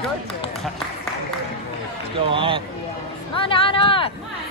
Good. Let's go, Anna. Come on, Anna. Come on.